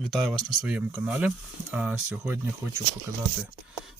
Вітаю вас на своєму каналі. А сьогодні хочу показати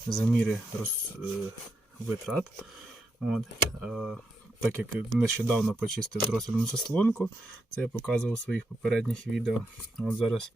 заміри роз, е, витрат. От, е, так як нещодавно почистив дросельну заслонку, це я показував у своїх попередніх відео. От зараз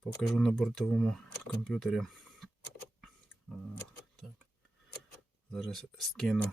покажу на бортовому комп'ютері. Е. Зараз скину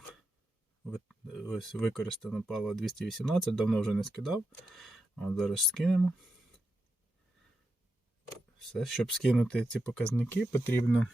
ось використано паливо 218, давно вже не скидав. От зараз скинемо. Все, щоб скинути ці показники, потрібно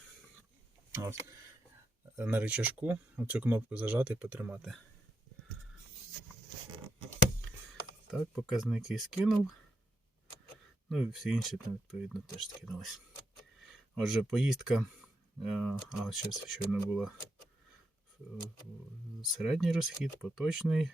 ось, на рычажку цю кнопку зажати і потримати. Так, показники скинув. Ну і всі інші там, відповідно, теж скинулись. Отже, поїздка. е, А, зараз щойно була е, середній розхід, поточний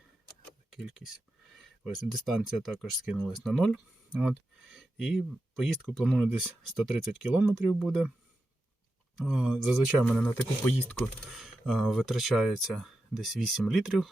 кількість. Ось дистанція також скинулась на 0. От. І поїздку планую десь 130 кілометрів буде. Зазвичай в мене на таку поїздку витрачається десь 8 літрів,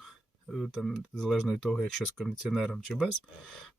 е, там, залежно від того, якщо з кондиціонером чи без.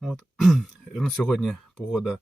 От. Ну, сьогодні погода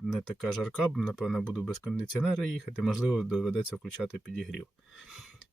не така жарка, напевно, буду без кондиціонера їхати, можливо, доведеться включати підігрів.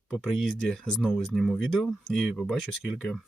По приїзді знову зніму відео і побачу, скільки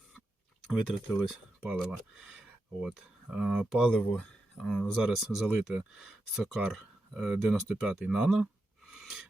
витратилось палива. От. Паливо зараз залите Сокар е, 95 нано.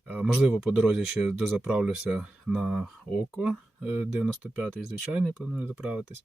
Е, Можливо, по дорозі ще дозаправлюся на Око е, 95 звичайний планую заправитись.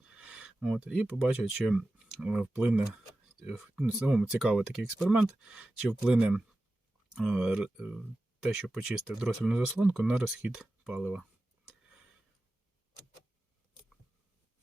От, і побачу, чи е, вплине. е, ну, Самому цікавий такий експеримент, чи вплине е, е, те, що почистив дросельну заслонку на розхід палива.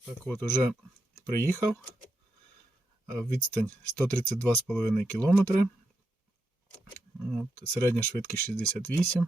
Так от, уже приїхав. Е, Відстань 132,5 км. От, середня швидкість 68.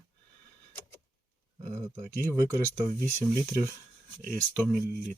Е, Так, і використав 8 літрів і 100 мл.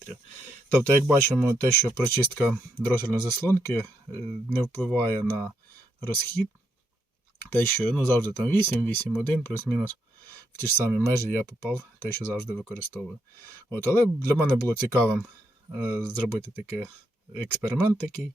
Тобто, як бачимо, те, що прочистка дросельної заслонки е, не впливає на розхід. Те, що ну, завжди там 8, 8,1, плюс-мінус в ті ж самі межі я попав, те, що завжди використовую. От, але для мене було цікавим е, зробити такий експеримент такий.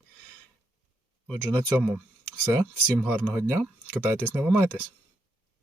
Отже, на цьому все. Всім гарного дня. Катайтесь, не ламайтесь.